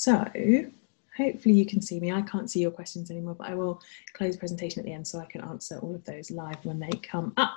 So hopefully you can see me. I can't see your questions anymore, but I will close the presentation at the end so I can answer all of those live when they come up.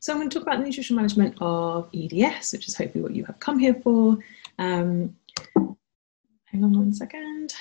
So I'm going to talk about the nutritional management of EDS, which is hopefully what you have come here for. Um, hang on one second.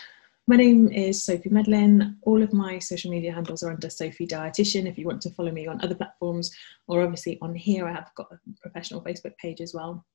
My name is Sophie Medlin. All of my social media handles are under Sophie Dietitian. If you want to follow me on other platforms, or obviously on here, I have got a professional Facebook page as well.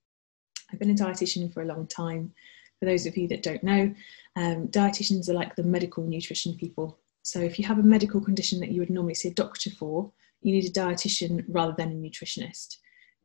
I've been a dietitian for a long time. For those of you that don't know, um, dietitians are like the medical nutrition people. So if you have a medical condition that you would normally see a doctor for, you need a dietitian rather than a nutritionist.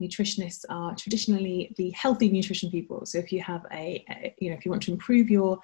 Nutritionists are traditionally the healthy nutrition people. So if you have a, a you know, if you want to improve your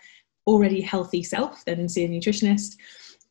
already healthy self, then see a nutritionist.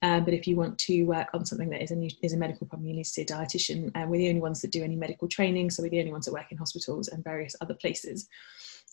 Uh, but if you want to work on something that is a, is a medical problem, you need to see a dietitian. And we're the only ones that do any medical training, so we're the only ones that work in hospitals and various other places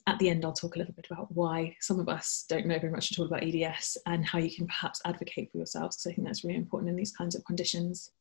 at the end, I'll talk a little bit about why some of us don't know very much at all about EDS and how you can perhaps advocate for yourselves, because I think that's really important in these kinds of conditions.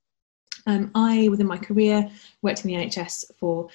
Um, I, within my career, worked in the NHS for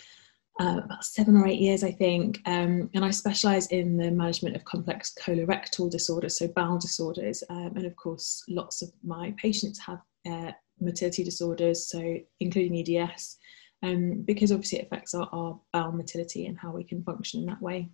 uh, about seven or eight years, I think, um, and I specialise in the management of complex colorectal disorders, so bowel disorders, um, and of course, lots of my patients have uh, motility disorders, so including EDS, um, because obviously it affects our, our, bowel motility and how we can function in that way.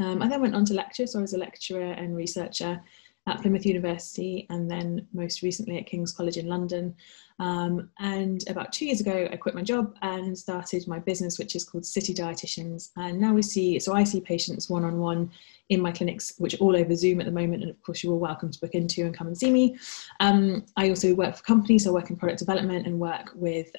Um, I then went on to lecture, so I was a lecturer and researcher at Plymouth University and then most recently at King's College in London. Um, and about two years ago, I quit my job and started my business, which is called City Dietitians. And now we see, so I see patients one on one in my clinics, which are all over Zoom at the moment. And of course, you're all welcome to book into and come and see me. Um, I also work for companies, so I work in product development and work with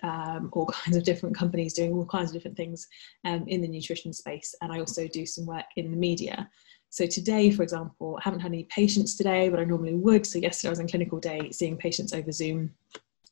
um, all kinds of different companies doing all kinds of different things um, in the nutrition space. And I also do some work in the media. So today, for example, I haven't had any patients today, but I normally would. So yesterday I was on clinical day seeing patients over Zoom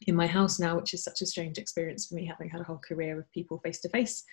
in my house now, which is such a strange experience for me, having had a whole career of people face to face.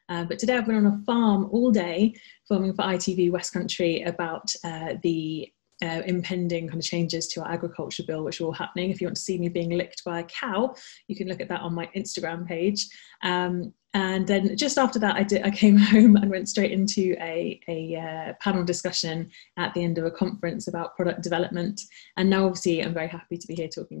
But today I've been on a farm all day filming for ITV West Country about uh, the uh, impending kind of changes to our agriculture bill, which are all happening. If you want to see me being licked by a cow, you can look at that on my Instagram page. Um, and then just after that, I, did, I came home and went straight into a, a uh, panel discussion at the end of a conference about product development. And now, obviously, I'm very happy to be here talking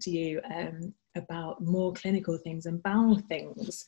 to you um, about more clinical things and bowel things.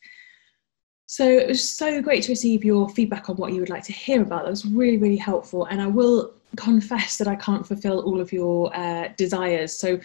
So it was so great to receive your feedback on what you would like to hear about. That was really, really helpful. And I will confess that I can't fulfill all of your uh, desires. So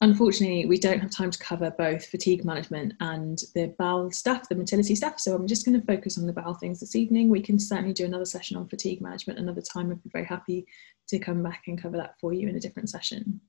unfortunately, we don't have time to cover both fatigue management and the bowel stuff, the motility stuff. So I'm just going to focus on the bowel things this evening. We can certainly do another session on fatigue management another time. I'd be very happy to come back and cover that for you in a different session.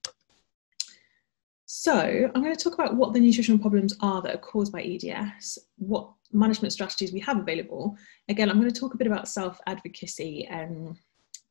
So I'm going to talk about what the nutritional problems are that are caused by EDS, what management strategies we have available. Again, I'm going to talk a bit about self-advocacy. Um,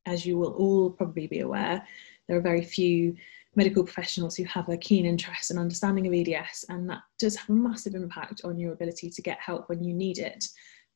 as you will all probably be aware, there are very few medical professionals who have a keen interest and understanding of EDS, and that does have a massive impact on your ability to get help when you need it.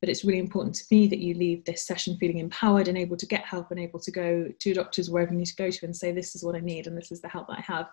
But it's really important to me that you leave this session feeling empowered and able to get help and able to go to doctors wherever you need to go to and say, This is what I need and this is the help that I have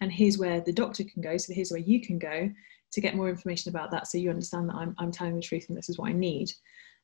and here's where the doctor can go so here's where you can go to get more information about that so you understand that I'm, I'm telling the truth and this is what I need.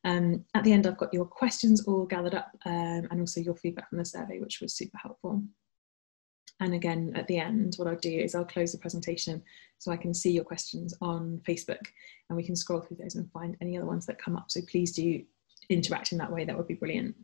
Um, at the end, I've got your questions all gathered up um, and also your feedback from the survey, which was super helpful. And again, at the end, what I'll do is I'll close the presentation so I can see your questions on Facebook and we can scroll through those and find any other ones that come up. So please do interact in that way, that would be brilliant.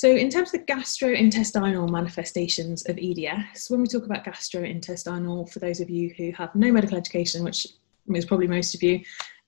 So in terms of the gastrointestinal manifestations of EDS, when we talk about gastrointestinal, for those of you who have no medical education, which is probably most of you,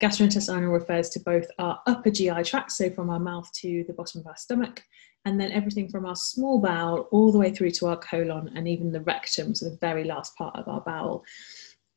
gastrointestinal refers to both our upper GI tract, so from our mouth to the bottom of our stomach, and then everything from our small bowel all the way through to our colon and even the rectum, so the very last part of our bowel.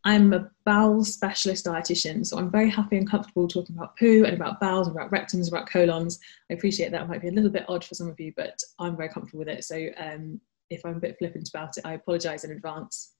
I'm a bowel specialist dietitian, so I'm very happy and comfortable talking about poo and about bowels and about rectums, and about colons. I appreciate that might be a little bit odd for some of you, but I'm very comfortable with it. So um, if I'm a bit flippant about it, I apologise in advance.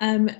Um,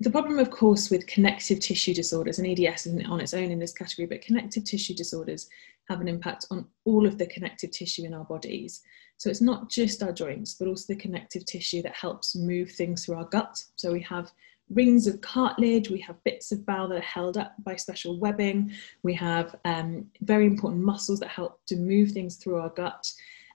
the problem, of course, with connective tissue disorders, and EDS isn't on its own in this category, but connective tissue disorders have an impact on all of the connective tissue in our bodies. So it's not just our joints, but also the connective tissue that helps move things through our gut. So we have rings of cartilage, we have bits of bowel that are held up by special webbing, we have um, very important muscles that help to move things through our gut.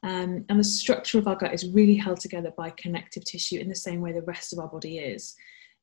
Um, and the structure of our gut is really held together by connective tissue in the same way the rest of our body is.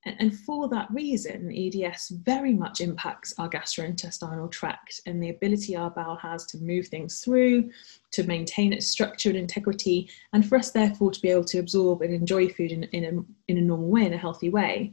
And, for that reason, EDS very much impacts our gastrointestinal tract and the ability our bowel has to move things through, to maintain its structure and integrity, and for us, therefore, to be able to absorb and enjoy food in, in, a, in a normal way, in a healthy way.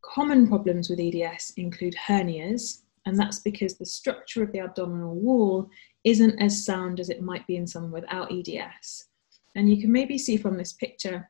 Common problems with EDS include hernias, and that's because the structure of the abdominal wall isn't as sound as it might be in someone without EDS. And you can maybe see from this picture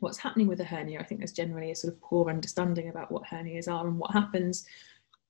what's happening with a hernia. I think there's generally a sort of poor understanding about what hernias are and what happens.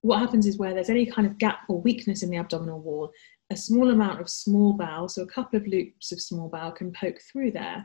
What happens is where there's any kind of gap or weakness in the abdominal wall, a small amount of small bowel, so a couple of loops of small bowel can poke through there.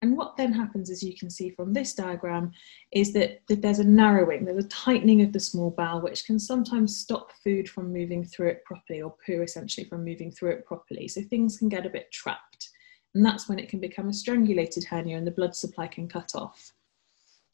And what then happens, as you can see from this diagram, is that, that there's a narrowing, there's a tightening of the small bowel, which can sometimes stop food from moving through it properly, or poo essentially from moving through it properly. So things can get a bit trapped. And that's when it can become a strangulated hernia and the blood supply can cut off.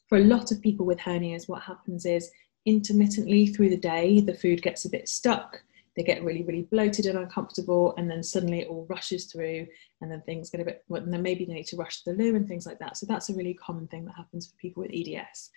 For a lot of people with hernias, what happens is intermittently through the day, the food gets a bit stuck they get really, really bloated and uncomfortable, and then suddenly it all rushes through, and then things get a bit, well, and then maybe they need to rush to the loo and things like that. So that's a really common thing that happens for people with EDS.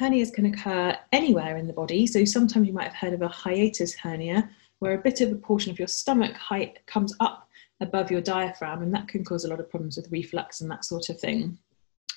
Hernias can occur anywhere in the body. So sometimes you might have heard of a hiatus hernia, where a bit of a portion of your stomach height comes up above your diaphragm, and that can cause a lot of problems with reflux and that sort of thing.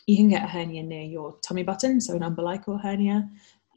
You can get a hernia near your tummy button, so an umbilical hernia,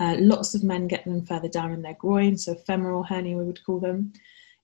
uh, lots of men get them further down in their groin, so femoral hernia we would call them.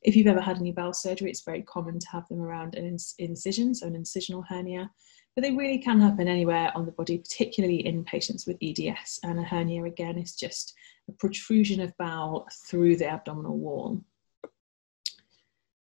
If you've ever had any bowel surgery, it's very common to have them around an incision, so an incisional hernia. But they really can happen anywhere on the body, particularly in patients with EDS. And a hernia, again, is just a protrusion of bowel through the abdominal wall.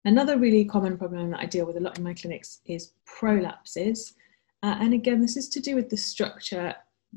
Another really common problem that I deal with a lot in my clinics is prolapses. Uh, and again, this is to do with the structure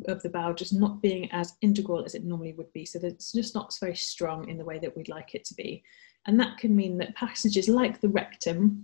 of the bowel just not being as integral as it normally would be. So that it's just not very strong in the way that we'd like it to be. And that can mean that passages like the rectum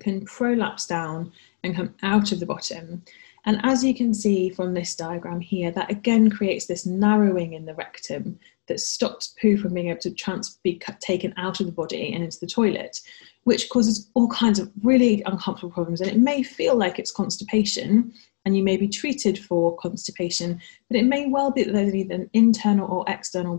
can prolapse down and come out of the bottom. And as you can see from this diagram here, that again creates this narrowing in the rectum that stops poo from being able to trans be taken out of the body and into the toilet, which causes all kinds of really uncomfortable problems. And it may feel like it's constipation, and you may be treated for constipation, but it may well be that there's either an internal or external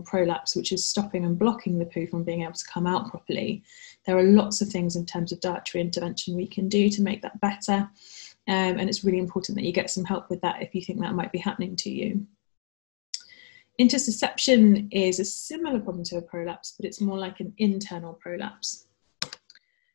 prolapse, which is stopping and blocking the poo from being able to come out properly. There are lots of things in terms of dietary intervention we can do to make that better. Um, and it's really important that you get some help with that if you think that might be happening to you. Intussusception is a similar problem to a prolapse, but it's more like an internal prolapse.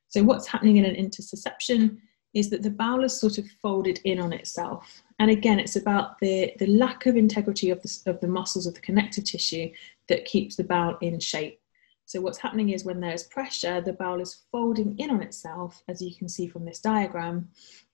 So what's happening in an intussusception is that the bowel is sort of folded in on itself. And again, it's about the, the lack of integrity of the, of the muscles of the connective tissue that keeps the bowel in shape. So what's happening is when there's pressure, the bowel is folding in on itself, as you can see from this diagram.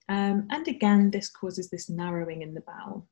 Um, and again, this causes this narrowing in the bowel.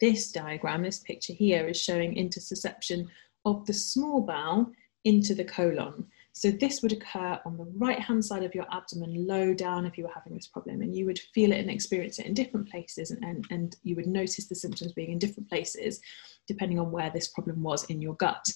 This diagram, this picture here, is showing intussusception of the small bowel into the colon. So this would occur on the right hand side of your abdomen, low down if you were having this problem, and you would feel it and experience it in different places, and, and, and you would notice the symptoms being in different places depending on where this problem was in your gut.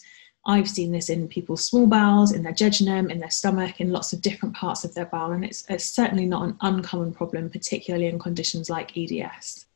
I've seen this in people's small bowels, in their jejunum, in their stomach, in lots of different parts of their bowel, and it's, it's certainly not an uncommon problem, particularly in conditions like EDS.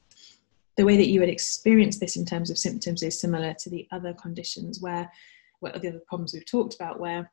The way that you would experience this in terms of symptoms is similar to the other conditions where, where the other problems we've talked about, where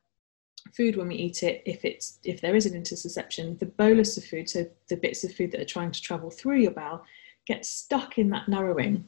food when we eat it if it's if there is an intussusception the bolus of food so the bits of food that are trying to travel through your bowel get stuck in that narrowing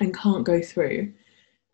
and can't go through.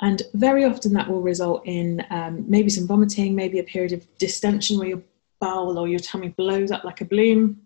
And very often that will result in um, maybe some vomiting maybe a period of distension where your bowel or your tummy blows up like a balloon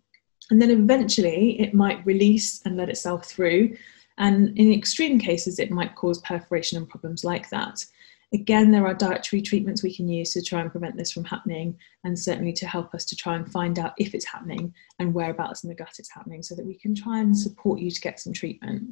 and then eventually it might release and let itself through. And in extreme cases it might cause perforation and problems like that Again, there are dietary treatments we can use to try and prevent this from happening, and certainly to help us to try and find out if it's happening and whereabouts in the gut it's happening so that we can try and support you to get some treatment.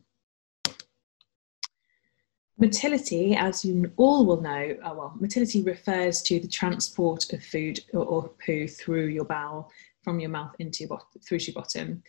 Motility, as you all will know, oh well, motility refers to the transport of food or, or poo through your bowel from your mouth into your bottom, through to your bottom.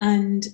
And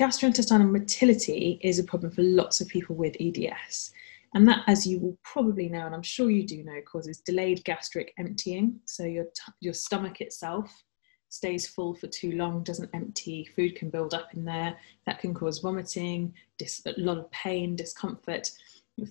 gastrointestinal motility is a problem for lots of people with EDS. And that, as you will probably know, and I'm sure you do know, causes delayed gastric emptying. So your, your stomach itself stays full for too long, doesn't empty, food can build up in there. That can cause vomiting, a lot of pain, discomfort.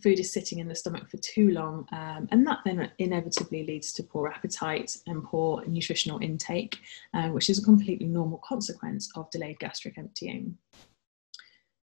Food is sitting in the stomach for too long, um, and that then inevitably leads to poor appetite and poor nutritional intake, um, which is a completely normal consequence of delayed gastric emptying.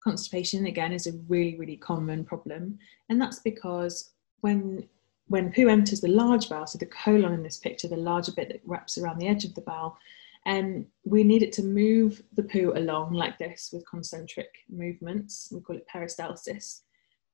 Constipation, again, is a really, really common problem, and that's because when when poo enters the large bowel, so the colon in this picture, the larger bit that wraps around the edge of the bowel, um, we need it to move the poo along like this with concentric movements. We call it peristalsis.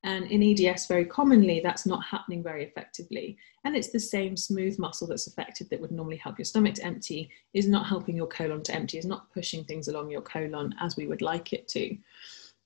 And in EDS, very commonly, that's not happening very effectively. And it's the same smooth muscle that's affected that would normally help your stomach to empty, is not helping your colon to empty, is not pushing things along your colon as we would like it to.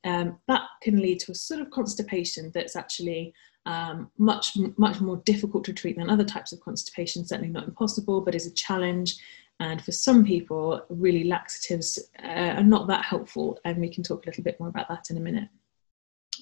Um, that can lead to a sort of constipation that's actually um, much, much more difficult to treat than other types of constipation, certainly not impossible, but is a challenge and for some people, really laxatives uh, are not that helpful. And we can talk a little bit more about that in a minute.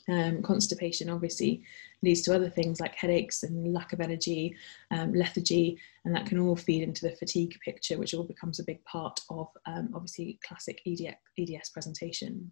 Um, constipation obviously leads to other things like headaches and lack of energy, um, lethargy, and that can all feed into the fatigue picture, which all becomes a big part of um, obviously classic EDS, EDS presentation.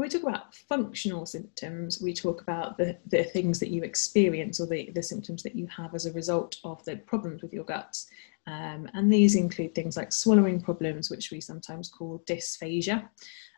When we talk about functional symptoms, we talk about the, the things that you experience or the, the symptoms that you have as a result of the problems with your guts. Um, and these include things like swallowing problems, which we sometimes call dysphagia.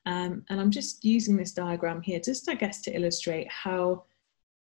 Um, and I'm just using this diagram here just, I guess, to illustrate how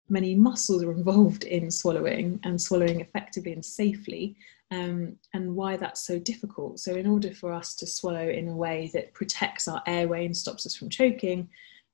many muscles are involved in swallowing and swallowing effectively and safely, um, and why that's so difficult. So, in order for us to swallow in a way that protects our airway and stops us from choking,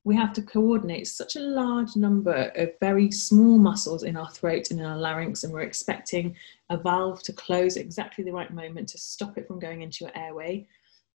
we have to coordinate such a large number of very small muscles in our throat and in our larynx, and we're expecting a valve to close exactly the right moment to stop it from going into your airway.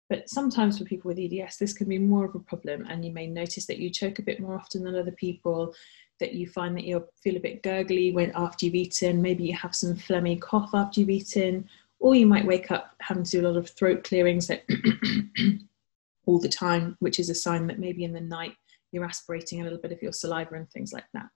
But sometimes for people with EDS, this can be more of a problem, and you may notice that you choke a bit more often than other people, that you find that you feel a bit gurgly when after you've eaten, maybe you have some phlegmy cough after you've eaten, or you might wake up having to do a lot of throat clearing, so all the time, which is a sign that maybe in the night you're aspirating a little bit of your saliva and things like that.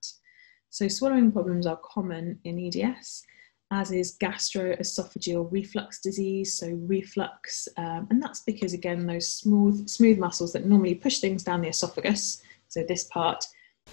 So swallowing problems are common in EDS, as is gastroesophageal reflux disease, so reflux, um, and that's because again those smooth smooth muscles that normally push things down the esophagus, so this part,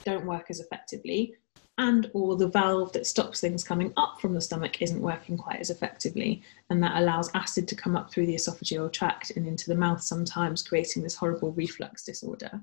don't work as effectively, and or the valve that stops things coming up from the stomach isn't working quite as effectively, and that allows acid to come up through the esophageal tract and into the mouth sometimes, creating this horrible reflux disorder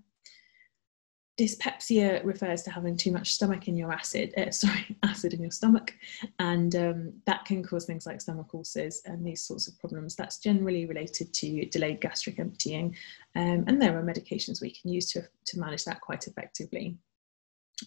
dyspepsia refers to having too much stomach in your acid, uh, sorry, acid in your stomach, and um, that can cause things like stomach ulcers and these sorts of problems. That's generally related to delayed gastric emptying, um, and there are medications we can use to, to manage that quite effectively.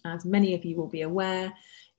As many of you will be aware,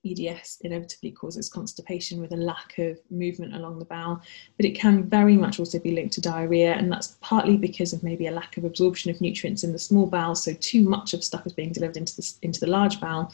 EDS inevitably causes constipation with a lack of movement along the bowel, but it can very much also be linked to diarrhea, and that's partly because of maybe a lack of absorption of nutrients in the small bowel, so too much of stuff is being delivered into the, into the large bowel,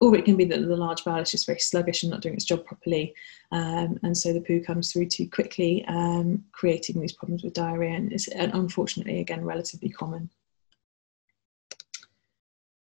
or it can be that the large bowel is just very sluggish and not doing its job properly, um, and so the poo comes through too quickly, um, creating these problems with diarrhea, and it's unfortunately, again, relatively common.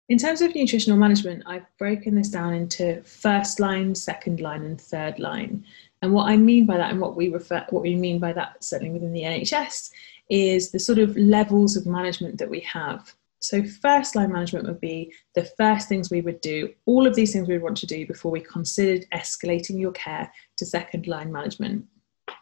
In terms of nutritional management, I've broken this down into first line, second line, and third line. And what I mean by that, and what we refer, what we mean by that, certainly within the NHS, is the sort of levels of management that we have. So, first line management would be the first things we would do, all of these things we would want to do before we considered escalating your care to second line management.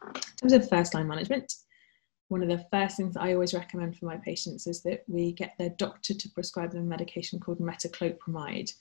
In terms of first line management, one of the first things I always recommend for my patients is that we get their doctor to prescribe them a medication called metoclopramide.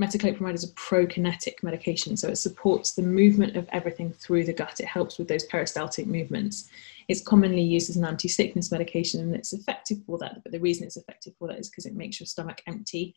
Metoclopramide is a prokinetic medication, so it supports the movement of everything through the gut. It helps with those peristaltic movements. It's commonly used as an anti-sickness medication and it's effective for that, but the reason it's effective for that is because it makes your stomach empty.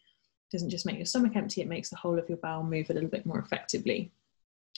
It doesn't just make your stomach empty, it makes the whole of your bowel move a little bit more effectively.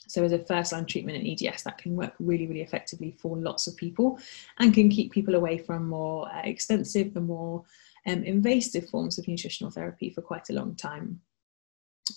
So as a first line treatment in EDS, that can work really, really effectively for lots of people and can keep people away from more uh, extensive and more um, invasive forms of nutritional therapy for quite a long time.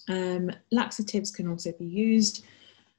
Um, laxatives can also be used.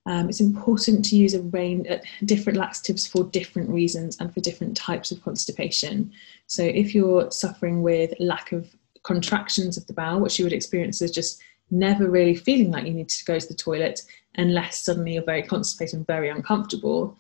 Um, it's important to use a range of uh, different laxatives for different reasons and for different types of constipation. So if you're suffering with lack of contractions of the bowel, which you would experience as just never really feeling like you need to go to the toilet unless suddenly you're very constipated and very uncomfortable.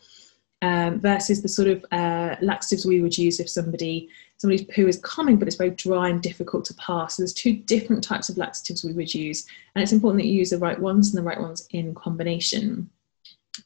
um, versus the sort of uh, laxatives we would use if somebody somebody's poo is coming but it's very dry and difficult to pass. So there's two different types of laxatives we would use, and it's important that you use the right ones and the right ones in combination.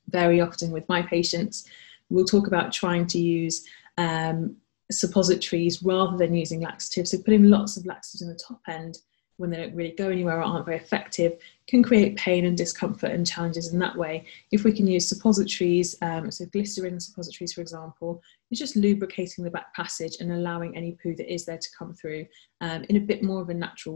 Very often with my patients, we'll talk about trying to use um, suppositories rather than using laxatives. So putting lots of laxatives in the top end when they don't really go anywhere or aren't very effective can create pain and discomfort and challenges in that way. If we can use suppositories, um, so glycerin suppositories, for example, it's just lubricating the back passage and allowing any poo that is there to come through um, in a bit more of a natural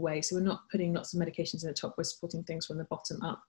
way. So we're not putting lots of medications in the top, we're supporting things from the bottom up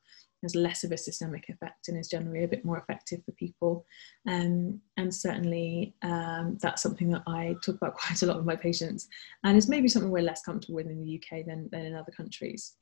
has less of a systemic effect and is generally a bit more effective for people. Um, and certainly um, that's something that I talk about quite a lot with my patients and it's maybe something we're less comfortable with in the UK than, than in other countries.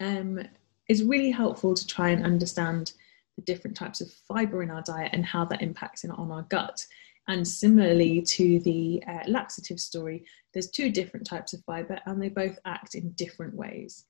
Um, it's really helpful to try and understand the different types of fibre in our diet and how that impacts in, on our gut. And similarly to the uh, laxative story, there's two different types of fibre and they both act in different ways.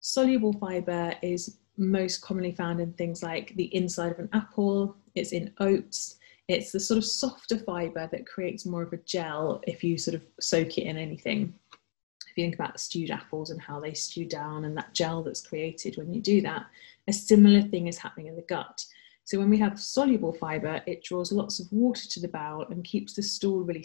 Soluble fibre is most commonly found in things like the inside of an apple, it's in oats, it's the sort of softer fibre that creates more of a gel if you sort of soak it in anything. If you think about stewed apples and how they stew down and that gel that's created when you do that, a similar thing is happening in the gut. So when we have soluble fibre, it draws lots of water to the bowel and keeps the stool really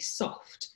soft.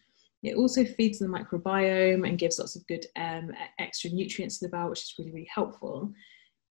It also feeds the microbiome and gives lots of good um, extra nutrients to the bowel, which is really, really helpful.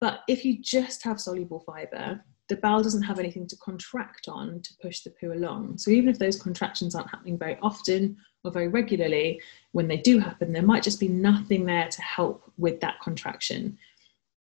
But if you just have soluble fibre, the bowel doesn't have anything to contract on to push the poo along. So even if those contractions aren't happening very often or very regularly, when they do happen, there might just be nothing there to help with that contraction.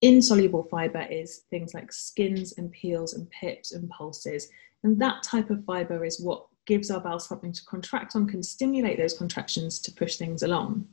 Insoluble fibre is things like skins and peels and pips and pulses. And that type of fibre is what gives our bowel something to contract on, can stimulate those contractions to push things along.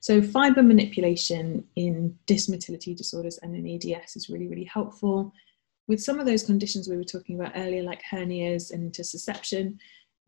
So fibre manipulation in dysmotility disorders and in EDS is really, really helpful. With some of those conditions we were talking about earlier, like hernias and intussusception,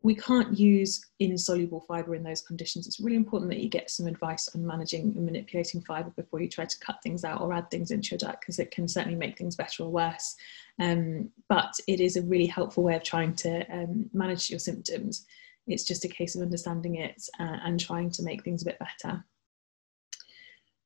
we can't use insoluble fibre in those conditions. It's really important that you get some advice on managing and manipulating fibre before you try to cut things out or add things into your diet because it can certainly make things better or worse. Um, but it is a really helpful way of trying to um, manage your symptoms. It's just a case of understanding it uh, and trying to make things a bit better.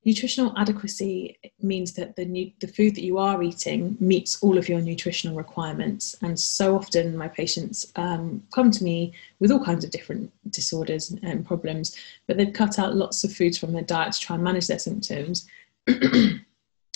Nutritional adequacy means that the, the food that you are eating meets all of your nutritional requirements. And so often my patients um, come to me with all kinds of different disorders and problems, but they've cut out lots of foods from their diet to try and manage their symptoms.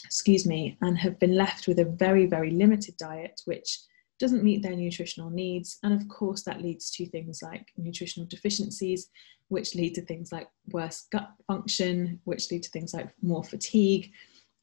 excuse me, and have been left with a very, very limited diet, which doesn't meet their nutritional needs. And of course, that leads to things like nutritional deficiencies which lead to things like worse gut function, which lead to things like more fatigue.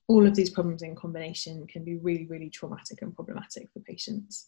All of these problems in combination can be really, really traumatic and problematic for patients.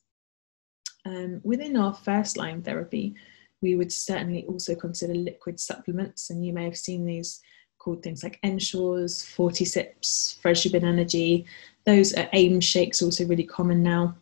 Um, within our first line therapy, we would certainly also consider liquid supplements, and you may have seen these called things like Ensures, 40 Sips, Fresubin Energy. Those are AIM shakes, also really common now.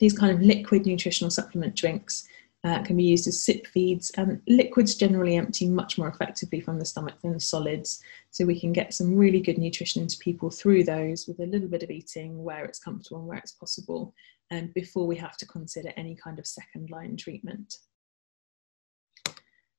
These kind of liquid nutritional supplement drinks uh, can be used as sip feeds and liquids generally empty much more effectively from the stomach than solids. So we can get some really good nutrition into people through those with a little bit of eating where it's comfortable and where it's possible and um, before we have to consider any kind of second line treatment.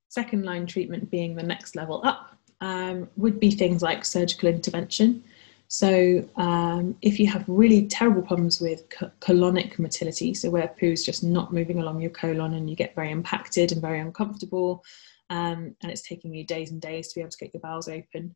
Second line treatment being the next level up um, would be things like surgical intervention so um, if you have really terrible problems with colonic motility, so where poo's just not moving along your colon and you get very impacted and very uncomfortable, um, and it's taking you days and days to be able to get your bowels open,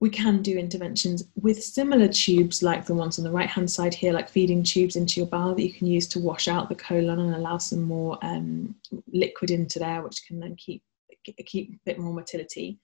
we can do interventions with similar tubes like the ones on the right hand side here, like feeding tubes into your bowel that you can use to wash out the colon and allow some more um, liquid into there, which can then keep keep a bit more motility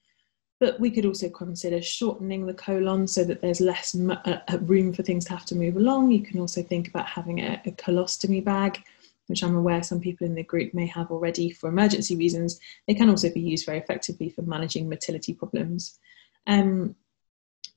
but we could also consider shortening the colon so that there's less uh, uh, room for things to have to move along. You can also think about having a, a colostomy bag, which I'm aware some people in the group may have already for emergency reasons. They can also be used very effectively for managing motility problems. Um,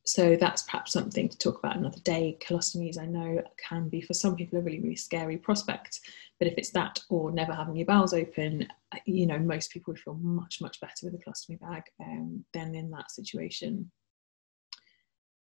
so that's perhaps something to talk about another day. Colostomies, I know, can be for some people a really, really scary prospect. But if it's that or never having your bowels open, you know, most people would feel much, much better with a colostomy bag um, than in that situation.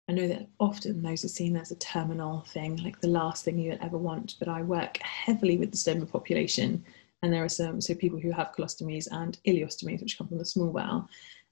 I know that often those are seen as a terminal thing, like the last thing you ever want, but I work heavily with the stoma population. And there are some, so people who have colostomies and ileostomies, which come from the small bowel.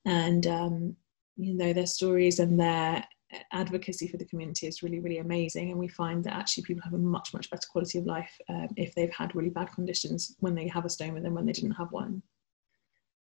And, um, you know, their stories and their advocacy for the community is really, really amazing. And we find that actually people have a much, much better quality of life um, if they've had really bad conditions when they have a stoma than when they didn't have one.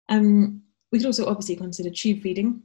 Um, we could also obviously consider tube feeding.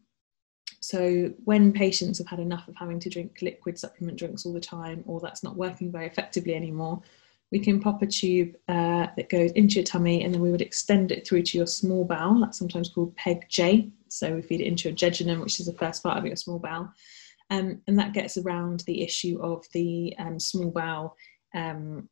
So when patients have had enough of having to drink liquid supplement drinks all the time, or that's not working very effectively anymore, we can pop a tube uh, that goes into your tummy and then we would extend it through to your small bowel. That's sometimes called PEG J. So we feed it into your jejunum, which is the first part of your small bowel. Um, and that gets around the issue of the um, small bowel. Um,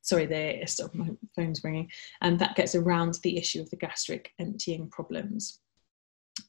sorry, the stop, my phone's ringing. And that gets around the issue of the gastric emptying problems.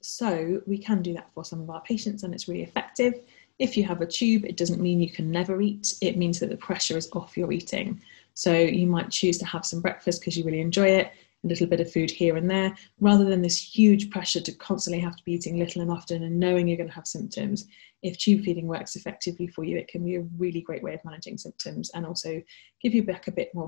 So we can do that for some of our patients and it's really effective. If you have a tube, it doesn't mean you can never eat. It means that the pressure is off your eating. So you might choose to have some breakfast because you really enjoy it, a little bit of food here and there, rather than this huge pressure to constantly have to be eating little and often and knowing you're going to have symptoms. If tube feeding works effectively for you, it can be a really great way of managing symptoms and also give you back a bit more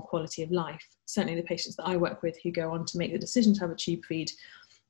quality of life. Certainly the patients that I work with who go on to make the decision to have a tube feed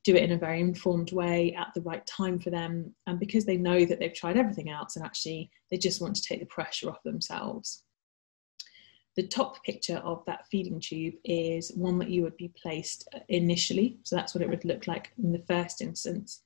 do it in a very informed way at the right time for them. And because they know that they've tried everything else and actually they just want to take the pressure off themselves. The top picture of that feeding tube is one that you would be placed initially. So that's what it would look like in the first instance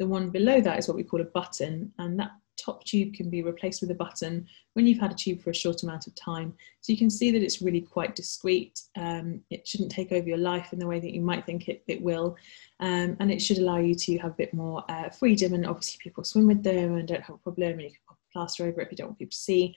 the one below that is what we call a button and that top tube can be replaced with a button when you've had a tube for a short amount of time. So you can see that it's really quite discreet. Um, it shouldn't take over your life in the way that you might think it, it will. Um, and it should allow you to have a bit more uh, freedom. And obviously, people swim with them and don't have a problem, and you can pop a plaster over it if you don't want people to see.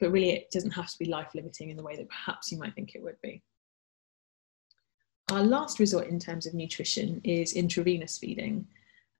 But really, it doesn't have to be life limiting in the way that perhaps you might think it would be. Our last resort in terms of nutrition is intravenous feeding.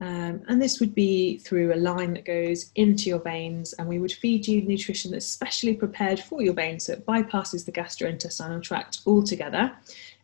Um, and this would be through a line that goes into your veins, and we would feed you nutrition that's specially prepared for your veins so it bypasses the gastrointestinal tract altogether.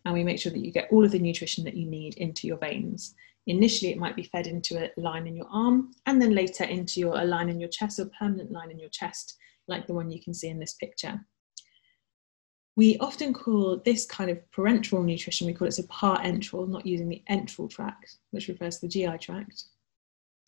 And we make sure that you get all of the nutrition that you need into your veins. Initially, it might be fed into a line in your arm, and then later into your, a line in your chest or permanent line in your chest, like the one you can see in this picture. We often call this kind of parenteral nutrition, we call it a parenteral, not using the enteral tract, which refers to the GI tract.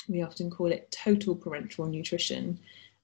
We often call it total parenteral nutrition.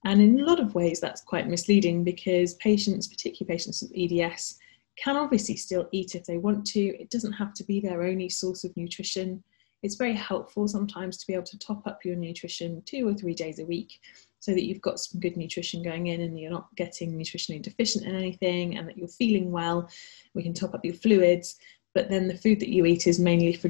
And in a lot of ways, that's quite misleading because patients, particularly patients with EDS, can obviously still eat if they want to. It doesn't have to be their only source of nutrition. It's very helpful sometimes to be able to top up your nutrition two or three days a week so that you've got some good nutrition going in and you're not getting nutritionally deficient in anything and that you're feeling well. We can top up your fluids, but then the food that you eat is mainly for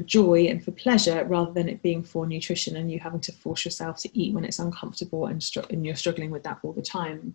joy and for pleasure rather than it being for nutrition and you having to force yourself to eat when it's uncomfortable and, and you're struggling with that all the time.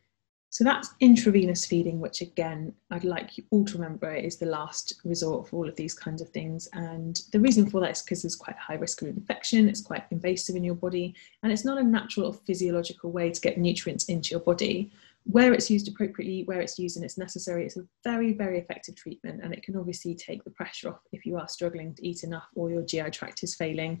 So that's intravenous feeding, which again, I'd like you all to remember is the last resort for all of these kinds of things. And the reason for that is because there's quite high risk of infection, it's quite invasive in your body, and it's not a natural or physiological way to get nutrients into your body. Where it's used appropriately, where it's used and it's necessary, it's a very, very effective treatment. And it can obviously take the pressure off if you are struggling to eat enough or your GI tract is failing.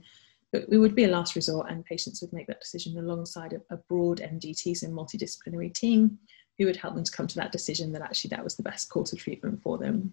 But it would be a last resort, and patients would make that decision alongside a, broad MDT, so multidisciplinary team who would help them to come to that decision that actually that was the best course of treatment for them.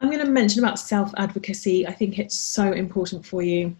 I'm going to mention about self-advocacy. I think it's so important for you.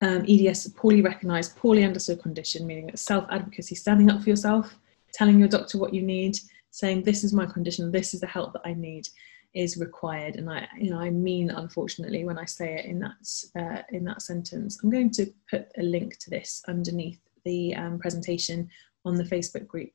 Um, EDS, poorly recognised, poorly understood condition, meaning that self-advocacy, standing up for yourself, telling your doctor what you need, saying this is my condition, this is the help that I need, is required. And I, you know, I mean, unfortunately, when I say it in that uh, in that sentence, I'm going to put a link to this underneath the um, presentation on the Facebook group.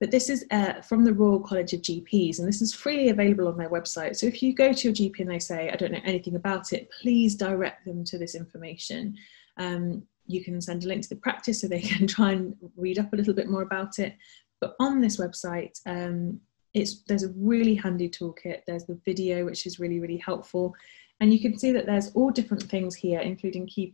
But this is uh, from the Royal College of GPs, and this is freely available on their website. So if you go to your GP and they say, I don't know anything about it, please direct them to this information. Um, you can send a link to the practice so they can try and read up a little bit more about it. But on this website, um, it's, there's a really handy toolkit. There's the video, which is really, really helpful. And you can see that there's all different things here, including key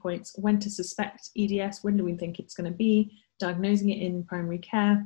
points, when to suspect EDS, when do we think it's going to be, diagnosing it in primary care,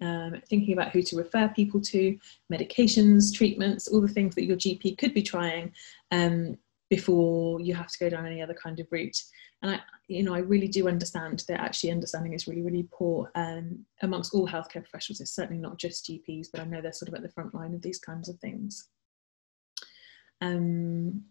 um, thinking about who to refer people to, medications, treatments, all the things that your GP could be trying, um, before you have to go down any other kind of route. And I, you know, I really do understand that actually understanding is really, really poor um, amongst all healthcare professionals. It's certainly not just GPs, but I know they're sort of at the front line of these kinds of things. Um,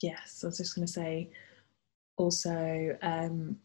yes, I was just going to say also, um,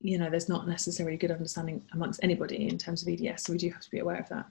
you know, there's not necessarily good understanding amongst anybody in terms of EDS, so we do have to be aware of that.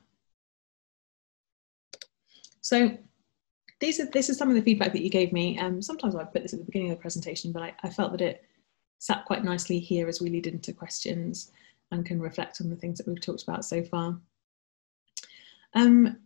So these are, this is some of the feedback that you gave me. Um, sometimes I put this at the beginning of the presentation, but I, I felt that it sat quite nicely here as we lead into questions and can reflect on the things that we've talked about so far. Um,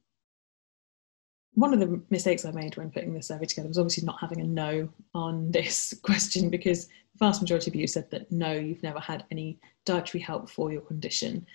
one of the mistakes I made when putting this survey together was obviously not having a no on this question because the vast majority of you said that no, you've never had any dietary help for your condition.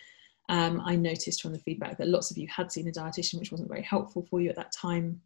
Um, I noticed from the feedback that lots of you had seen a dietitian, which wasn't very helpful for you at that time.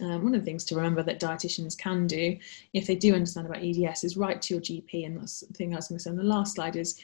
Um, one of the things to remember that dietitians can do, if they do understand about EDS, is write to your GP. And that's the thing I was going to say on the last slide is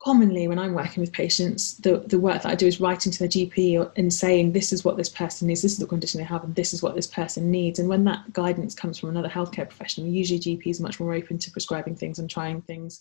commonly when I'm working with patients, the, the work that I do is writing to the GP and saying, this is what this person needs, this is the condition they have, and this is what this person needs. And when that guidance comes from another healthcare professional, usually GPs are much more open to prescribing things and trying things,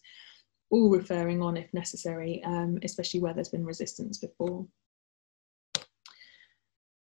or referring on if necessary, um, especially where there's been resistance before.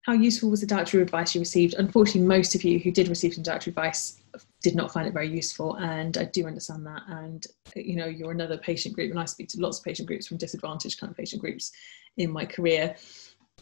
How useful was the dietary advice you received? Unfortunately, most of you who did receive some dietary advice did not find it very useful and I do understand that and you know you're another patient group and I speak to lots of patient groups from disadvantaged kind of patient groups in my career.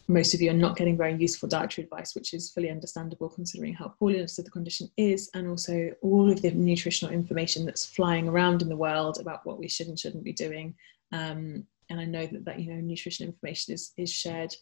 Most of you are not getting very useful dietary advice which is fully understandable considering how poorly understood the condition is and also all of the nutritional information that's flying around in the world about what we should and shouldn't be doing. Um, and I know that that you know nutrition information is is shared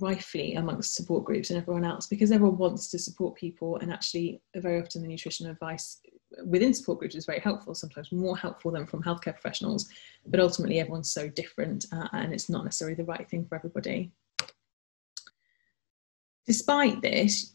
rifely amongst support groups and everyone else because everyone wants to support people and actually very often the nutritional advice within support groups is very helpful sometimes more helpful than from healthcare professionals but ultimately everyone's so different uh, and it's not necessarily the right thing for everybody. Despite this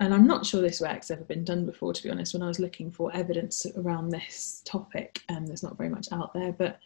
and i'm not sure this work's ever been done before to be honest when i was looking for evidence around this topic and um, there's not very much out there but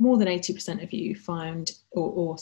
more than 80% of you find or, or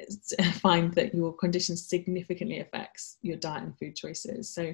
find that your condition significantly affects your diet and food choices. So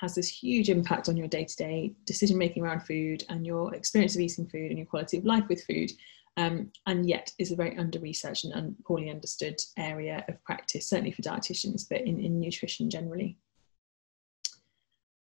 has this huge impact on your day-to-day decision making around food and your experience of eating food and your quality of life with food um, and yet is a very under-researched and poorly understood area of practice certainly for dietitians but in, in nutrition generally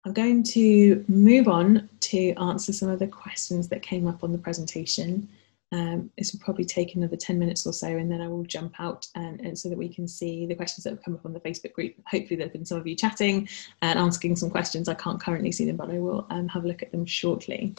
i'm going to move on to answer some of the questions that came up on the presentation um, this will probably take another 10 minutes or so and then I will jump out and, and, so that we can see the questions that have come up on the Facebook group. Hopefully there have been some of you chatting and asking some questions. I can't currently see them, but I will um, have a look at them shortly.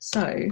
So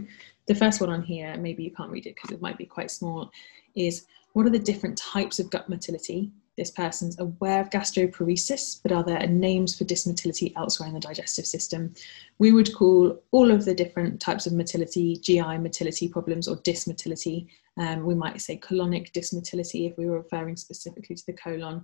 the first one on here, maybe you can't read it because it might be quite small, is what are the different types of gut motility this person's aware of gastroparesis, but are there names for dysmotility elsewhere in the digestive system? We would call all of the different types of motility GI motility problems or dysmotility. Um, we might say colonic dysmotility if we were referring specifically to the colon,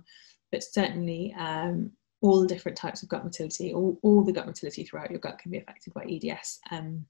but certainly um, all the different types of gut motility, all, all the gut motility throughout your gut can be affected by EDS, um,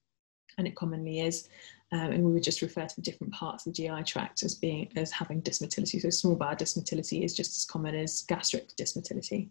and it commonly is um, and we would just refer to the different parts of the GI tract as being as having dysmotility. So small bowel dysmotility is just as common as gastric dysmotility.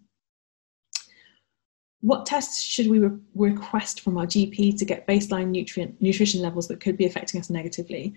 What tests should we re request from our GP to get baseline nutrient nutrition levels that could be affecting us negatively?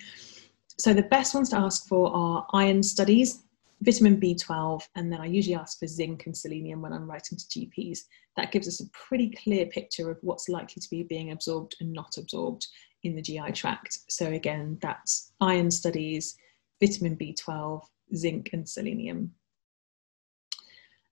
So the best ones to ask for are iron studies, vitamin B12, and then I usually ask for zinc and selenium when I'm writing to GPs. That gives us a pretty clear picture of what's likely to be being absorbed and not absorbed in the GI tract. So again, that's iron studies, vitamin B12, zinc and selenium.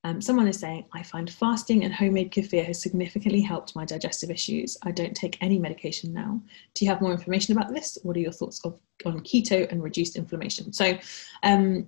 Um, someone is saying, I find fasting and homemade kefir has significantly helped my digestive issues. I don't take any medication now. Do you have more information about this? What are your thoughts of, on keto and reduced inflammation? So um,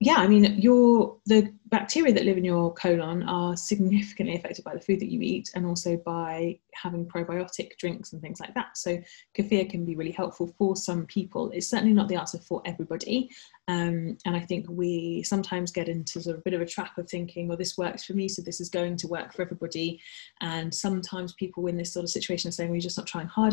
yeah, I mean, your the bacteria that live in your colon are significantly affected by the food that you eat and also by having probiotic drinks and things like that. So kefir can be really helpful for some people. It's certainly not the answer for everybody. Um, and I think we sometimes get into sort of a bit of a trap of thinking, well, this works for me, so this is going to work for everybody. And sometimes people in this sort of situation are saying, well, you're just not trying hard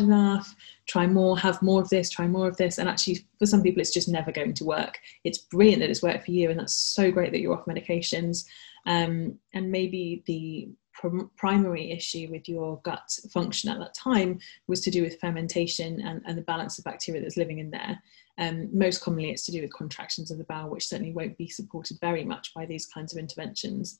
enough, try more, have more of this, try more of this. And actually, for some people, it's just never going to work. It's brilliant that it's worked for you, and that's so great that you're off medications. Um, and maybe the pr- primary issue with your gut function at that time was to do with fermentation and, and the balance of bacteria that's living in there. Um, most commonly, it's to do with contractions of the bowel, which certainly won't be supported very much by these kinds of interventions,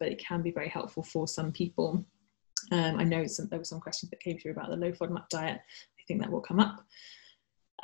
but it can be very helpful for some people. Um, I know some, there were some questions that came through about the low FODMAP diet. I think that will come up.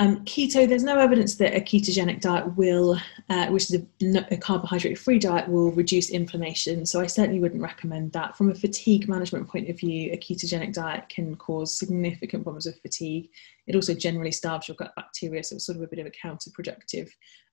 Um, keto, there's no evidence that a ketogenic diet will, uh, which is a, a carbohydrate-free diet, will reduce inflammation. So I certainly wouldn't recommend that. From a fatigue management point of view, a ketogenic diet can cause significant problems with fatigue. It also generally starves your gut bacteria, so it's sort of a bit of a counterproductive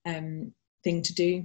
um, thing to do.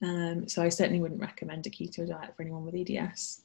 Um, so I certainly wouldn't recommend a keto diet for anyone with EDS.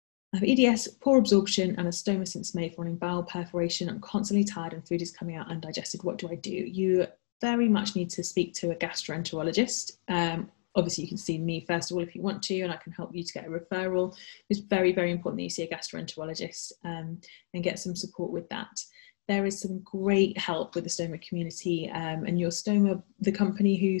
I have EDS, poor absorption, and a stoma since May following bowel perforation. I'm constantly tired and food is coming out undigested. What do I do? You very much need to speak to a gastroenterologist. Um, obviously, you can see me first of all if you want to, and I can help you to get a referral. It's very, very important that you see a gastroenterologist um, and get some support with that. There is some great help with the stoma community um, and your stoma, the company who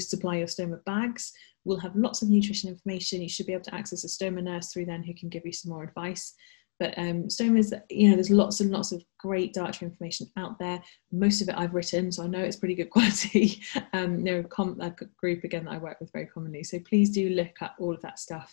supply your stoma bags will have lots of nutrition information. You should be able to access a stoma nurse through then who can give you some more advice. But um, stomas, you know, there's lots and lots of great dietary information out there. Most of it I've written, so I know it's pretty good quality. um, they're a, com- a group again that I work with very commonly. So please do look at all of that stuff.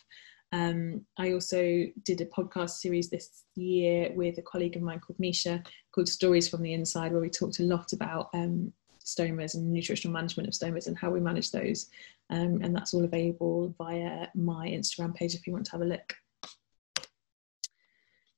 Um, I also did a podcast series this year with a colleague of mine called Misha called Stories from the Inside, where we talked a lot about um, stomas and nutritional management of stomas and how we manage those. Um, and that's all available via my Instagram page if you want to have a look.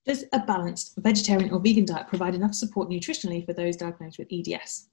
Does a balanced vegetarian or vegan diet provide enough support nutritionally for those diagnosed with EDS?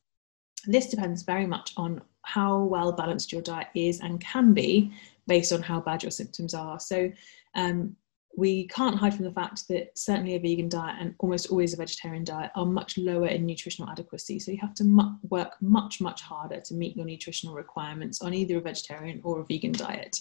This depends very much on how well balanced your diet is and can be based on how bad your symptoms are. So um, we can't hide from the fact that certainly a vegan diet and almost always a vegetarian diet are much lower in nutritional adequacy. So you have to mu- work much, much harder to meet your nutritional requirements on either a vegetarian or a vegan diet.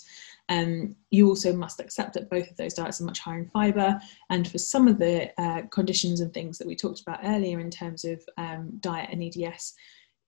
Um, you also must accept that both of those diets are much higher in fiber. And for some of the uh, conditions and things that we talked about earlier in terms of um, diet and EDS,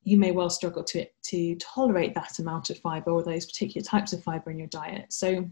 you may well struggle to, to tolerate that amount of fiber or those particular types of fiber in your diet. So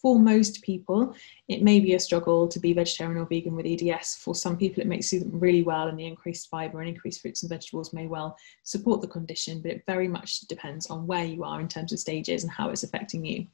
for most people, it may be a struggle to be vegetarian or vegan with EDS. For some people, it makes them really well, and the increased fibre and increased fruits and vegetables may well support the condition, but it very much depends on where you are in terms of stages and how it's affecting you.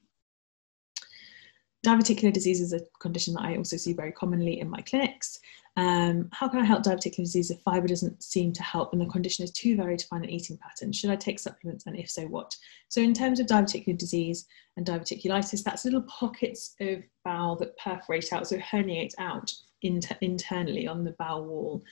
Diverticular disease is a condition that I also see very commonly in my clinics. Um, how can I help diverticular disease if fibre doesn't seem to help and the condition is too varied to find an eating pattern? Should I take supplements and if so, what? So in terms of diverticular disease and diverticulitis, that's little pockets of bowel that perforate out, so herniate out inter internally on the bowel wall.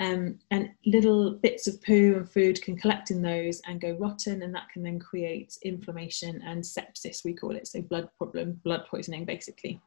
Um, and little bits of poo and food can collect in those and go rotten and that can then create inflammation and sepsis we call it so blood problem blood poisoning basically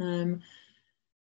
um,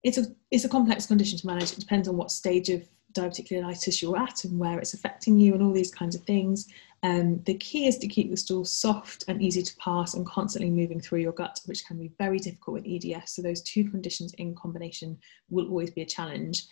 it's a it's a complex condition to manage. It depends on what stage of diverticulitis you're at and where it's affecting you and all these kinds of things. Um, the key is to keep the stool soft and easy to pass and constantly moving through your gut, which can be very difficult with EDS. So those two conditions in combination will always be a challenge.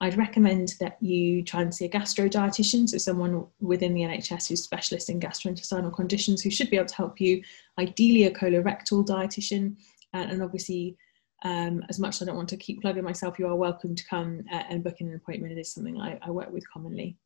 I'd recommend that you try and see a gastro dietitian, so someone within the NHS who's specialist in gastrointestinal conditions who should be able to help you. Ideally, a colorectal dietitian, and, and obviously um, as much as I don't want to keep plugging myself, you are welcome to come uh, and book in an appointment. It is something I, I work with commonly.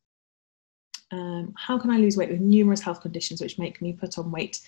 Um, how can I lose weight with numerous health conditions which make me put on weight,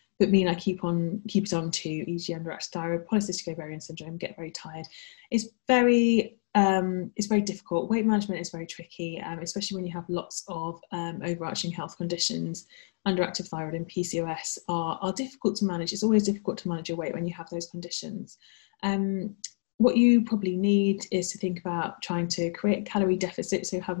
but mean I keep on keep it on to e.g. underactive thyroid, polycystic ovarian syndrome, get very tired. It's very um, it's very difficult. Weight management is very tricky, um, especially when you have lots of um, overarching health conditions. Underactive thyroid and PCOS are, are difficult to manage. It's always difficult to manage your weight when you have those conditions. Um, what you probably need is to think about trying to create calorie deficit, so have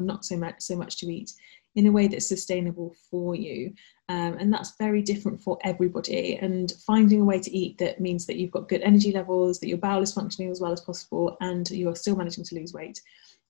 not so much so much to eat in a way that's sustainable for you. Um, and that's very different for everybody. And finding a way to eat that means that you've got good energy levels, that your bowel is functioning as well as possible, and you're still managing to lose weight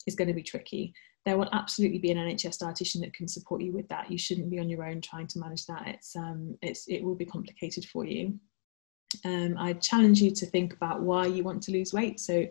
is going to be tricky. There will absolutely be an NHS dietitian that can support you with that. You shouldn't be on your own trying to manage that. It's um, it's it will be complicated for you um, I challenge you to think about why you want to lose weight. So,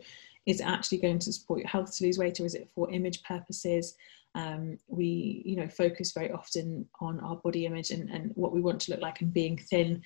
is it actually going to support your health to lose weight, or is it for image purposes? Um, we, you know, focus very often on our body image and, and what we want to look like and being thin.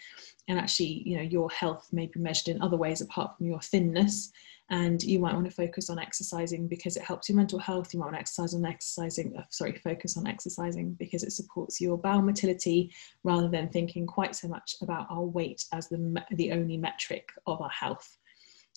And actually, you know, your health may be measured in other ways apart from your thinness and you might want to focus on exercising because it helps your mental health you might want to exercise on exercising uh, sorry focus on exercising because it supports your bowel motility rather than thinking quite so much about our weight as the the only metric of our health.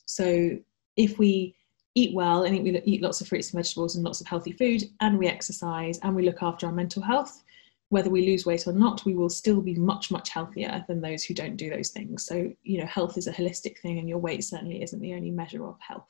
So if we eat well and we eat lots of fruits and vegetables and lots of healthy food and we exercise and we look after our mental health whether we lose weight or not, we will still be much, much healthier than those who don't do those things. So, you know, health is a holistic thing, and your weight certainly isn't the only measure of health.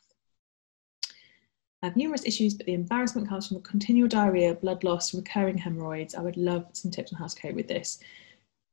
I have numerous issues, but the embarrassment comes from continual diarrhea, blood loss, recurring hemorrhoids. I would love some tips on how to cope with this.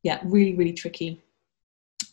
Yeah, really, really tricky.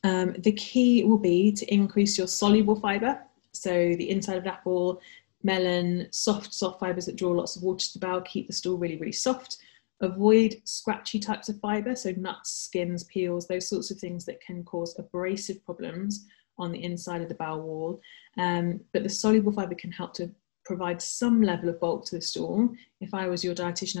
Um, the key will be to increase your soluble fibre. So the inside of an apple, melon, soft, soft fibres that draw lots of water to the bowel, keep the stool really, really soft. Avoid scratchy types of fibre, so nuts, skins, peels, those sorts of things that can cause abrasive problems on the inside of the bowel wall. Um, but the soluble fibre can help to provide some level of bulk to the stool. If I was your dietitian,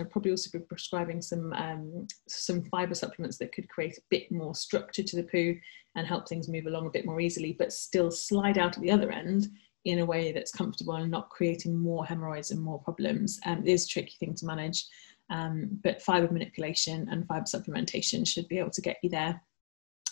I'd probably also be prescribing some um, some fibre supplements that could create a bit more structure to the poo and help things move along a bit more easily, but still slide out at the other end in a way that's comfortable and not creating more hemorrhoids and more problems. Um, it is a tricky thing to manage. Um, but fiber manipulation and fiber supplementation should be able to get you there.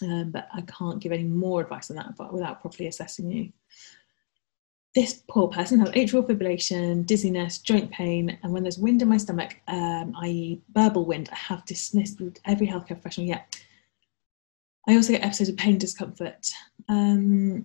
Um, but I can't give any more advice on that without properly assessing you. This poor person has atrial fibrillation, dizziness, joint pain, and when there's wind in my stomach, um, i.e., verbal wind, I have dismissed every healthcare professional yet. I also get episodes of pain discomfort. Um,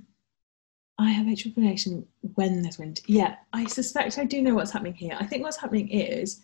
I have atrial fibrillation when there's wind. Yeah, I suspect I do know what's happening here. I think what's happening is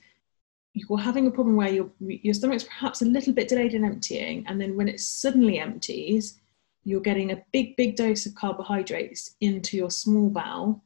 you're having a problem where your your stomach's perhaps a little bit delayed in emptying, and then when it suddenly empties, you're getting a big big dose of carbohydrates into your small bowel,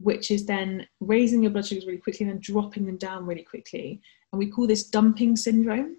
which is then raising your blood sugars really quickly and then dropping them down really quickly. And we call this dumping syndrome.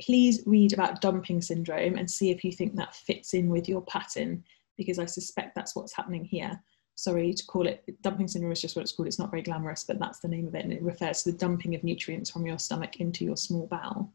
Please read about dumping syndrome and see if you think that fits in with your pattern, because I suspect that's what's happening here sorry to call it dumping syndrome is just what it's called. It's not very glamorous but that's the name of it and it refers to the dumping of nutrients from your stomach into your small bowel.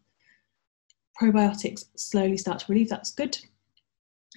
Probiotics slowly start to relieve. That's good.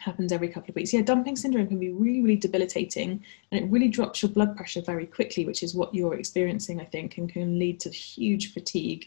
Happens every couple of weeks. Yeah dumping syndrome can be really really debilitating and it really drops your blood pressure very quickly which is what you're experiencing i think and can lead to huge fatigue.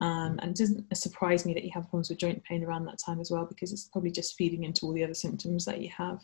Um, and it doesn't surprise me that you have problems with joint pain around that time as well because it's probably just feeding into all the other symptoms that you have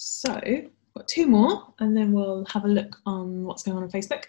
so, got two more, and then we'll have a look on what's going on on Facebook.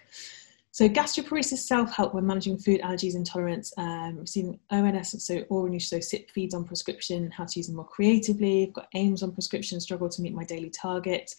So, gastroparesis self-help when managing food allergies intolerance. Um, receiving ONS, so oral so SIP feeds on prescription, how to use them more creatively. I've got Aymes on prescription, struggle to meet my daily target.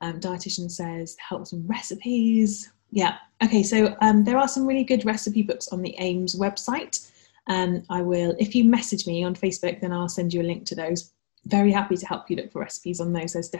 Um, dietitian says help some recipes. Yeah, okay, so um, there are some really good recipe books on the Aymes website. Um, I will, if you message me on Facebook, then I'll send you a link to those very happy to help you look for recipes on those. There's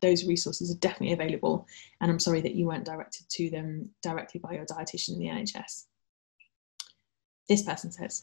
those resources are definitely available, and I'm sorry that you weren't directed to them directly by your dietitian in the NHS. This person says,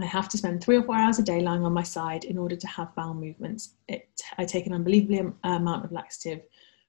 I have to spend three or four hours a day lying on my side in order to have bowel movements. It, I take an unbelievable amount of laxative.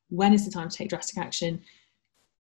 When is the time to take drastic action?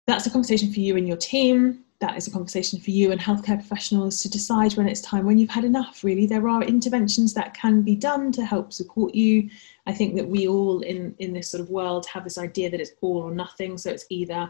That's a conversation for you and your team that is a conversation for you and healthcare professionals to decide when it's time when you've had enough really. There are interventions that can be done to help support you. I think that we all in in this sort of world have this idea that it's all or nothing so it's either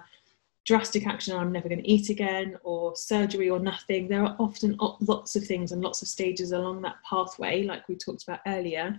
drastic action i'm never going to eat again or surgery or nothing. There are often lots of things and lots of stages along that pathway like we talked about earlier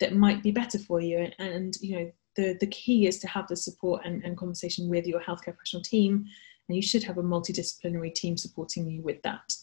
that might be better for you. And, and you know the, the key is to have the support and, and conversation with your healthcare professional team and you should have a multidisciplinary team supporting you with that.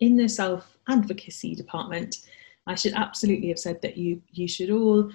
In the self advocacy department, I should absolutely have said that you, you should all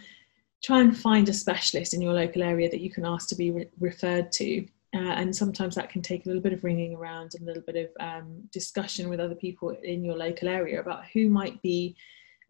try and find a specialist in your local area that you can ask to be re referred to. Uh, and sometimes that can take a little bit of ringing around and a little bit of um, discussion with other people in your local area about who might be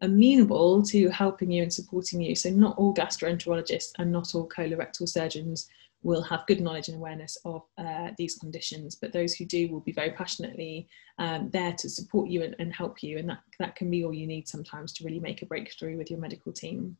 amenable to helping you and supporting you. So, not all gastroenterologists and not all colorectal surgeons will have good knowledge and awareness of uh, these conditions, but those who do will be very passionately um, there to support you and, and, help you. And that, that can be all you need sometimes to really make a breakthrough with your medical team.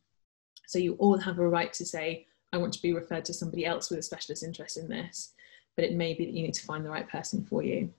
So you all have a right to say, I want to be referred to somebody else with a specialist interest in this, but it may be that you need to find the right person for you.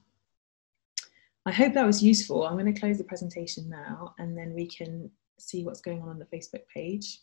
I hope that was useful. I'm going to close the presentation now and then we can see what's going on on the Facebook page.